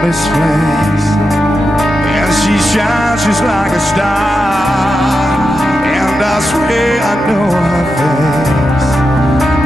hopeless place. And she shines just like a star. And I swear I know her face.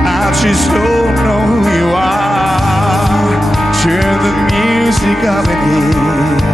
I just don't know who you are. Turn the music up and in.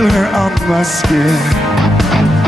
Feel her on my skin.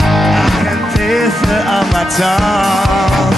I can taste her on my tongue.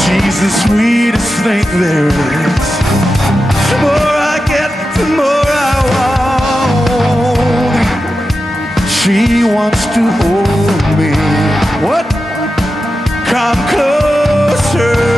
She's the sweetest thing there is. The more I get, the more I want. She wants to hold me. What? Come closer.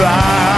Can't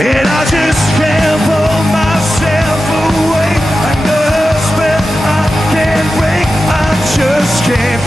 And I just can't pull myself away. Spell, I can't break. I just can't.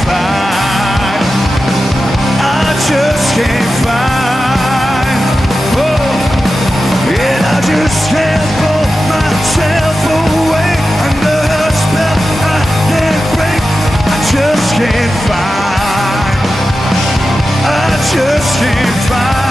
I just can't. Oh. And I just can't pull myself away spell. I can't break. I just can't find. I just can't find.